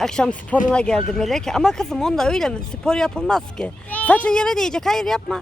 Akşam sporuna geldi Melek. Ama kızım onda öyle mi? Spor yapılmaz ki. Saçın yere değecek. Hayır yapma.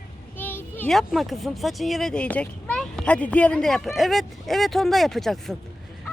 Yapma kızım. Saçın yere değecek. Hadi diğerinde yap. Evet, evet onda yapacaksın.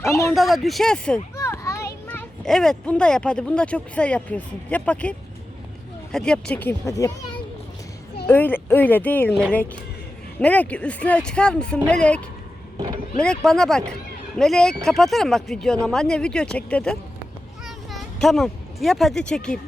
Ama onda da düşersin. Evet, bunda yap hadi. Bunda çok güzel yapıyorsun. Yap bakayım. Hadi yap çekeyim. Hadi yap. Öyle öyle değil Melek. Melek üstüne çıkar mısın Melek? Melek bana bak. Melek kapatırım bak videonu ama anne video çek dedin. Tamam. Yap hadi çekeyim.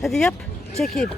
Hadi yap. Çekeyim.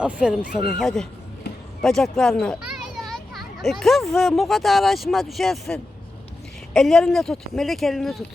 Aferin sana hadi. Bacaklarını. E kızım o kadar aşma düşersin. Ellerini tut. Melek elini tut.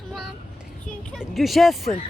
Düşersin.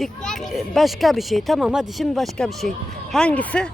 Dik- başka bir e, şey. Tamam hadi şimdi başka bir şey. Hangisi?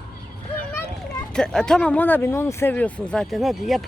Ta- tamam ona bin onu seviyorsun zaten. Hadi yap.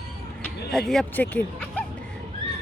Hadi yap çekeyim.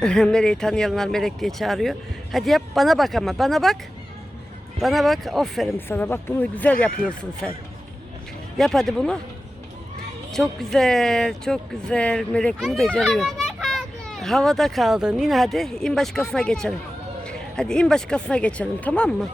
Meleği tanıyanlar Melek diye çağırıyor. Hadi yap bana bak ama bana bak. Bana bak. Aferin sana. Bak bunu güzel yapıyorsun sen. Yap hadi bunu. Çok güzel. Çok güzel. Melek bunu beceriyor. Havada kaldın. İn hadi. İn başkasına geçelim. Hadi in başkasına geçelim tamam mı?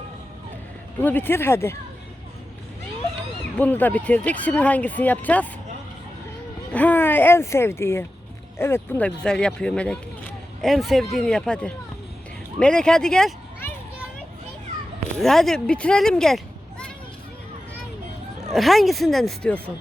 Bunu bitir hadi. Bunu da bitirdik. Şimdi hangisini yapacağız? Ha en sevdiği. Evet bunu da güzel yapıyor Melek. En sevdiğini yap hadi. Melek hadi gel. Hadi bitirelim gel. Hangisinden istiyorsun?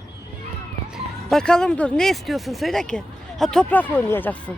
Bakalım dur ne istiyorsun söyle ki. Ha toprakla oynayacaksın.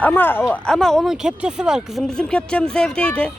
Ama ama onun kepçesi var kızım. Bizim kepçemiz evdeydi.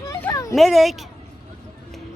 Melek.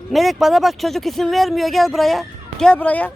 Melek bana bak çocuk izin vermiyor. Gel buraya. Gel buraya.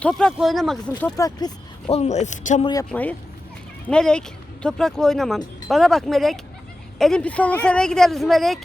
Toprakla oynama kızım. Toprak pis. Oğlum çamur yapmayı. Melek. Toprakla oynamam. Bana bak Melek. Elin pis olursa eve gideriz Melek.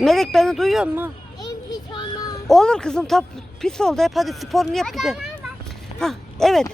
Melek beni duyuyor mu? En pis olmaz. Olur kızım tap pis oldu hep hadi sporunu yap gidelim. Ha evet.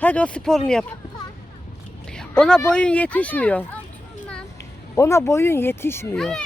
Hadi o sporunu yap. Ona boyun yetişmiyor. Ona boyun yetişmiyor.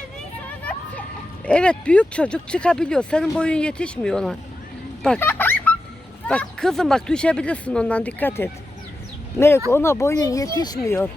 Evet büyük çocuk çıkabiliyor. Senin boyun yetişmiyor ona. Bak. Bak kızım bak düşebilirsin ondan dikkat et. Melek ona boyun yetişmiyor.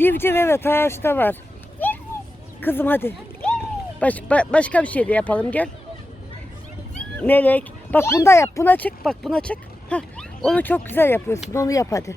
Civciv evet ağaçta var. Kızım hadi. Baş, ba- başka bir şey de yapalım gel. Melek. Bak bunda yap. Buna çık. Bak buna çık. Hah, onu çok güzel yapıyorsun. Onu yap hadi.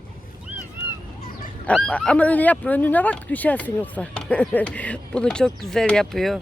Ama, ama öyle yapma. Önüne bak düşersin yoksa. Bunu çok güzel yapıyor.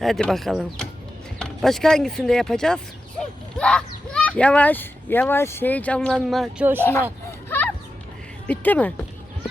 Hadi bakalım. Başka hangisini de yapacağız? Yavaş, yavaş, heyecanlanma, coşma. Bitti mi?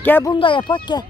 Gel bunu da yapak gel.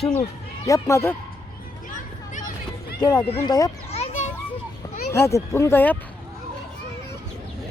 Şunu yapmadın. Gel hadi bunu da yap. Hadi bunu da yap.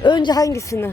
Önce hangisini?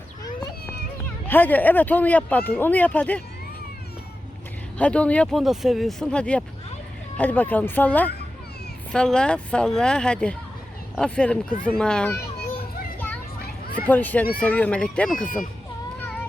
Hadi evet onu yapmadın. Onu yap hadi. Hadi onu yap onu da seviyorsun. Hadi yap. Hadi bakalım salla. Salla salla hadi. Aferin kızıma. Spor işlerini seviyor Melek değil mi kızım?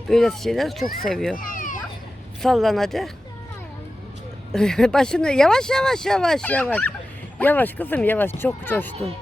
Böyle şeyleri çok seviyor. Sallan hadi. Başını yavaş yavaş yavaş yavaş. Yavaş kızım yavaş çok coştun.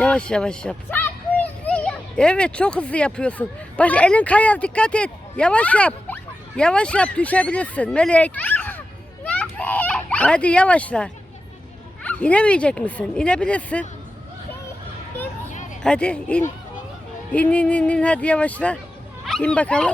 Yavaş yavaş yap. Evet çok hızlı yapıyorsun. Bak elin kayar dikkat et. Yavaş yap. Yavaş yap düşebilirsin Melek. Hadi yavaşla. İnemeyecek misin? İnebilirsin. Hadi in. İn in in in hadi yavaşla. İn bakalım.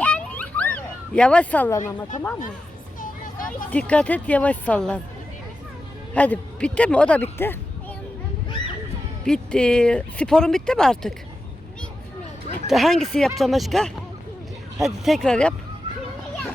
Yavaş sallan ama tamam mı? Dikkat et yavaş sallan. Hadi bitti mi? O da bitti. Bitti. Sporun bitti mi artık? Bitti. Hangisi yapacağım başka? Hadi tekrar yap.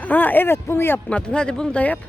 Ha evet bunu yapmadın. Hadi bunu da yap.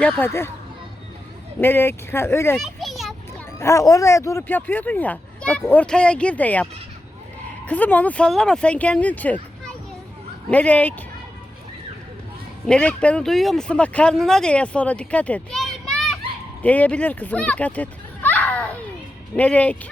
Yap hadi. Melek. Ha öyle. Ha oraya durup yapıyordun ya. Bak ortaya gir de yap. Kızım onu sallama sen kendin çık. Melek. Melek beni duyuyor musun? Bak karnına değe sonra dikkat et. Değebilir kızım dikkat et. Melek.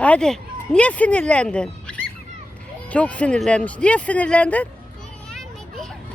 Hadi. Niye sinirlendin? Çok sinirlenmiş. Niye sinirlendin?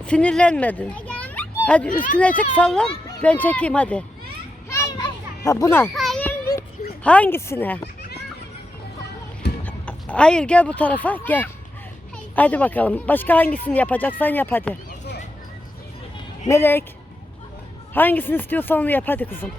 Sinirlenmedin. Hadi üstüne çık sallan. Ben çekeyim hadi. Ha buna. Hangisine? Hayır gel bu tarafa gel. Hadi bakalım. Başka hangisini yapacaksan yap hadi. Melek. Hangisini istiyorsan onu yap hadi kızım.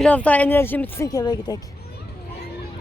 Biraz daha enerjim bitsin ki eve gidelim.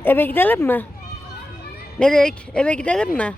Eve gidelim mi? Melek eve gidelim mi?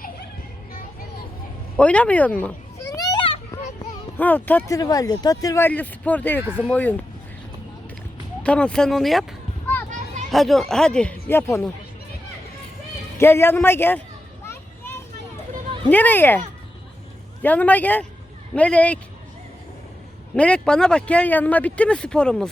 Oynamıyor mu? Ha tatrivalli. Tatrivalli spor değil kızım oyun. Tamam sen onu yap. Hadi hadi yap onu. Gel yanıma gel. Nereye? Yanıma gel. Melek. Melek bana bak gel yanıma bitti mi sporumuz?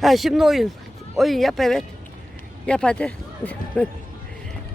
Ha şimdi oyun. Oyun yap evet. Yap hadi.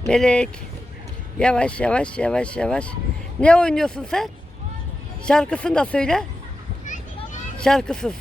Melek. Yavaş yavaş yavaş yavaş. Ne oynuyorsun sen? Şarkısını da söyle. Şarkısız.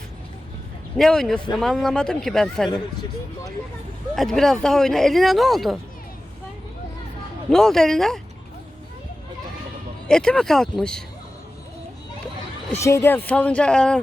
Ne oynuyorsun ama anlamadım ki ben seni. Hadi biraz daha oyna. Eline ne oldu? Ne oldu eline? Eti mi kalkmış? Şeyden salınca e,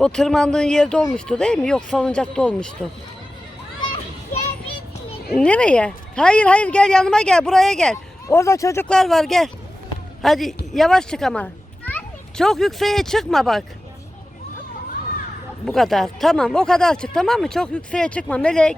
o tırmandığın yerde olmuştu değil mi? Yok salıncakta olmuştu. Nereye? Hayır hayır gel yanıma gel buraya gel. Orada çocuklar var gel. Hadi yavaş çık ama. Çok yükseğe çıkma bak. Bu kadar. Tamam o kadar çık tamam mı? Çok yükseğe çıkma Melek.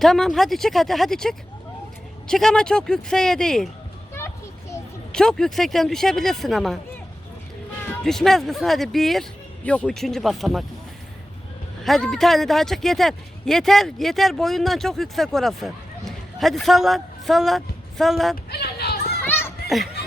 Tamam hadi çık hadi hadi çık. Çık ama çok yükseğe değil. Çok yüksekten düşebilirsin ama. Düşmez misin? Hadi bir. Yok üçüncü basamak. Hadi bir tane daha çık yeter. Yeter yeter boyundan çok yüksek orası. Hadi sallan sallan sallan.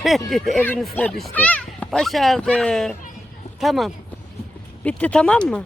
Evin üstüne düştü. Başardı. Tamam. Bitti tamam mı?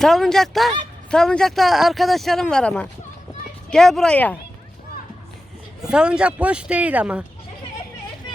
Salıncakta, salıncakta arkadaşlarım var ama. Gel buraya. Salıncak boş değil ama.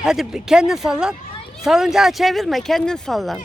Hadi kendin sallan. Salıncağı çevirme, kendin sallan.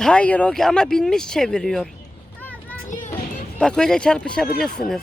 Hayır o ama binmiş çeviriyor. Bak öyle çarpışabilirsiniz.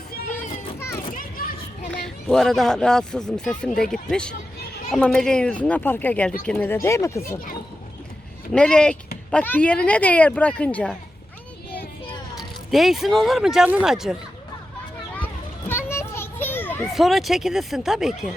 Bu arada rahatsızım, sesim de gitmiş. Ama Melek'in yüzünden parka geldik yine de değil mi kızım? Melek, bak bir yerine değer bırakınca. Değsin olur mu canın acır. Sonra çekilirsin tabii ki.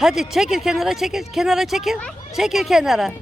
Hadi çekil kenara çekil, kenara çekil. Çekil kenara.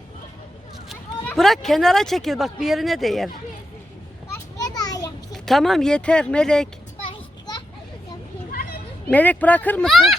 Bırak kenara çekil bak bir yerine değer. Başka daha yapayım. Tamam yeter Melek. Başka yapayım. Melek bırakır mısın?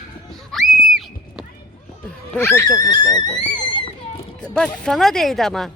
Çok mutlu oldu. Bak sana değdi ama.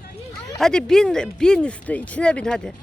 Hadi bin, bin üstü, içine bin hadi.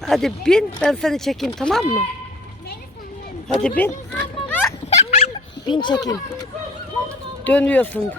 Hadi bin, ben seni çekeyim tamam mı? Hadi bin, bin çekeyim. Dönüyorsun.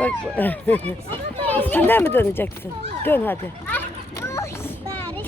Bak, üstünden mi döneceksin? Dön hadi.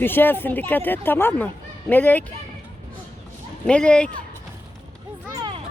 Düşersin, dikkat et tamam mı? Melek. Melek.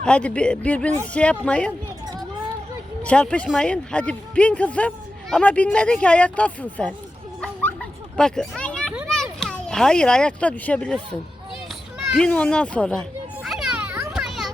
Hadi bir- birbirinizi şey yapmayın. Çarpışmayın. Hadi bin kızım. Ama binmedi ki ayaktasın sen. Bak hayır ayakta düşebilirsin. Bin ondan sonra.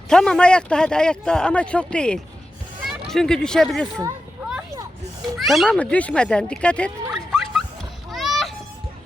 Tamam ayakta hadi ayakta ama çok değil. Çünkü düşebilirsin. Tamam mı? Düşmeden dikkat et.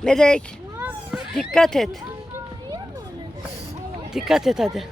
Melek dikkat et. Dikkat et hadi.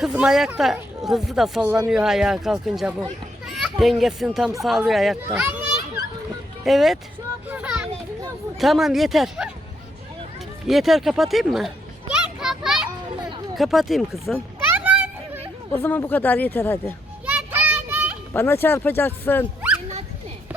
Kızım ayakta hızlı da sallanıyor ayağa kalkınca bu. Dengesini tam sağlıyor ayakta. Evet. Tamam yeter. Yeter kapatayım mı? Gel kapat. Kapatayım kızım. O zaman bu kadar yeter hadi. Yeter. Bana çarpacaksın.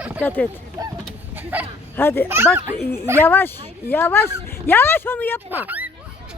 Dikkat et. Hadi bak yavaş yavaş yavaş onu yapma.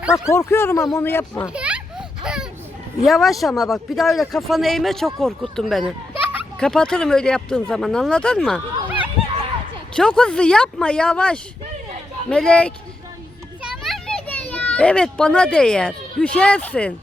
Bak korkuyorum ama onu yapma. Yavaş ama bak bir daha öyle kafanı eğme çok korkuttun beni. Kapatırım öyle yaptığın zaman anladın mı? Çok hızlı yapma yavaş. Melek evet bana değer. Düşersin.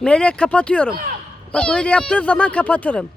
Melek kapatıyorum. Bak öyle yaptığın zaman kapatırım.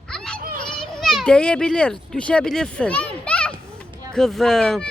Değebilir, düşebilirsin. Kızım.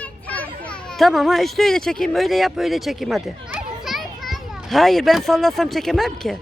Tamam ha işte öyle çekeyim. Öyle yap öyle çekeyim hadi. Hayır ben sallasam çekemem ki.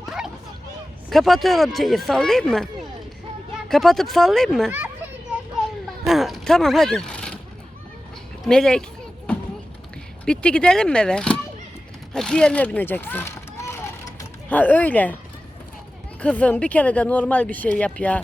Kapatıyorum şeyi sallayayım mı? Kapatıp sallayayım mı? Ha, tamam hadi. Melek. Bitti gidelim mi eve? Ha diğerine bineceksin. Ha öyle. Kızım bir kere de normal bir şey yap ya.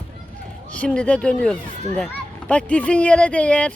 Şimdi de dönüyoruz üstünde. Bak dizin yere değer.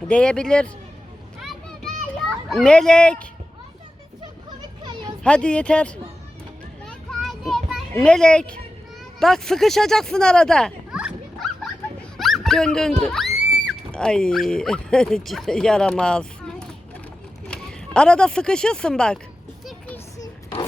Değebilir. Melek. Hadi yeter. Melek. Bak sıkışacaksın arada. Dön dön dön. Ay yaramaz. Arada sıkışırsın bak.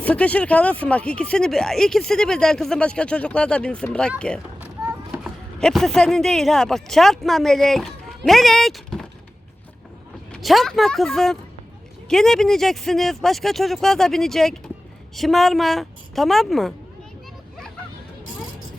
Sıkışır kalırsın bak. İkisini bir- ikisini birden kızın başka çocuklar da binsin bırak ki. Hepsi senin değil ha. Bak çarpma Melek. Melek. Çarpma kızım. Gene bineceksiniz. Başka çocuklar da binecek. Şımarma. Tamam mı?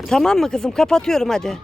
Tamam mı kızım? Kapatıyorum hadi.